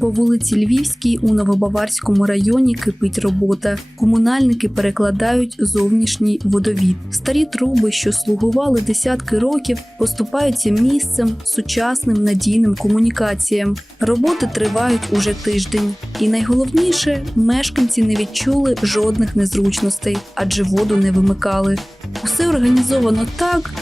По вулиці Львівській у Новобаварському районі кипить робота. Комунальники перекладають зовнішній водовід. Старі труби, що слугували десятки років, поступаються місцем сучасним надійним комунікаціям. Роботи тривають уже тиждень. І найголовніше, мешканці не відчули жодних незручностей, адже воду не вимикали. Усе організовано так,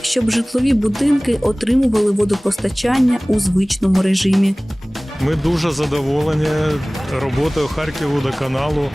щоб житлові будинки отримували водопостачання у звичному режимі. Ми дуже задоволені роботою Харківводоканалу.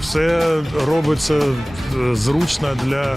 Все робиться е, зручно для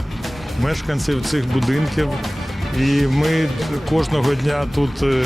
мешканців цих будинків. І ми кожного дня тут е,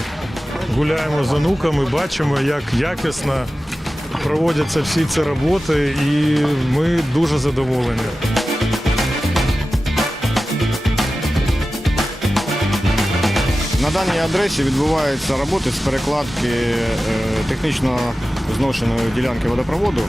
гуляємо з онуками, бачимо, як якісно проводяться всі ці роботи, і ми дуже задоволені. На даній адресі відбуваються роботи з перекладки е, технічно зношеної ділянки водопроводу е,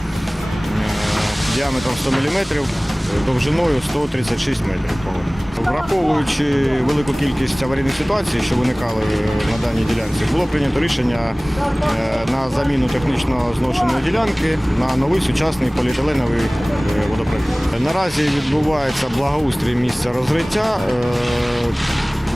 діаметром 100 мм, довжиною 136 метрів. Враховуючи велику кількість аварійних ситуацій, що виникали на даній ділянці, було прийнято рішення е, на заміну технічно зношеної ділянки на новий сучасний поліетиленовий водопровід. Наразі відбувається благоустрій місця розриття.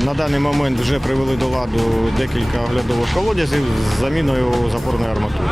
На даний момент вже привели до ладу декілька оглядових колодязів з заміною запорної арматури.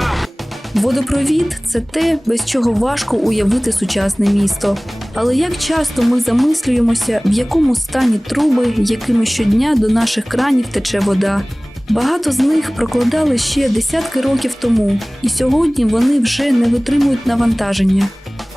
Водопровід це те, без чого важко уявити сучасне місто. Але як часто ми замислюємося, в якому стані труби, якими щодня до наших кранів тече вода. Багато з них прокладали ще десятки років тому, і сьогодні вони вже не витримують навантаження.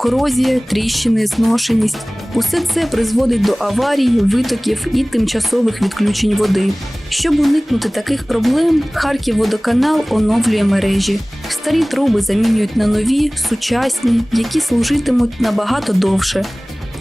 Корозія, тріщини, зношеність усе це призводить до аварій, витоків і тимчасових відключень води. Щоб уникнути таких проблем, Харківводоканал оновлює мережі. Старі труби замінюють на нові, сучасні, які служитимуть набагато довше.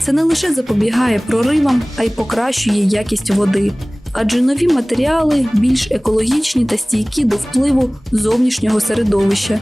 Це не лише запобігає проривам, а й покращує якість води. Адже нові матеріали більш екологічні та стійкі до впливу зовнішнього середовища.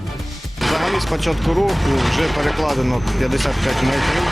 Взагалі з початку року вже перекладено 55 метрів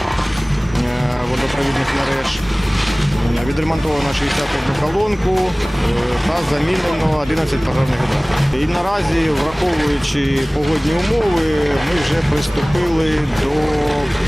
е, водопровідних мереж. Е, Відремонтовано 61 колонку е, та замінено 11 пожежних гідрантів. І наразі, враховуючи погодні умови, ми вже приступили до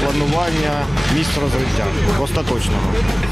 планування місць розриття остаточного.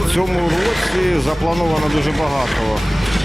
В цьому році заплановано дуже багато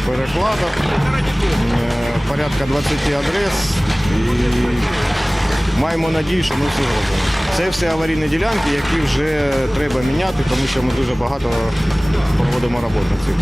перекладок, порядка 20 адрес. І маємо надію, що ми все зробимо. Це все аварійні ділянки, які вже треба міняти, тому що ми дуже багато проводимо робот на цих.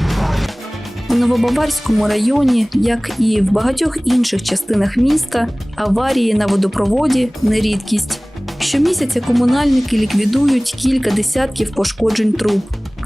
У Новобаварському районі, як і в багатьох інших частинах міста, аварії на водопроводі не рідкість. Щомісяця комунальники ліквідують кілька десятків пошкоджень труб.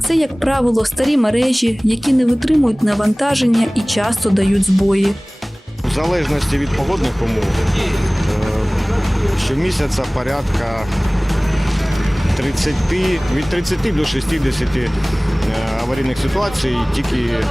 Це, як правило, старі мережі, які не витримують навантаження і часто дають збої. В залежності від погодних умов, щомісяця порядка 30, від 30 до 60 е, аварійних ситуацій тільки е,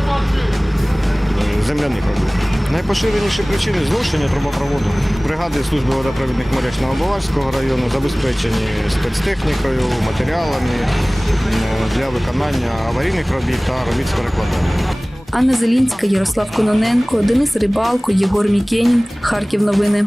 земляних робіт. Найпоширеніші причини зношення трубопроводу. Бригади служби водопровідних мереж Новобаварського району забезпечені спецтехнікою, матеріалами е, для виконання аварійних робіт та робіт з перекладання. Анна Зелінська, Ярослав Кононенко, Денис Рибалко, Єгор Мікенін. Харків новини.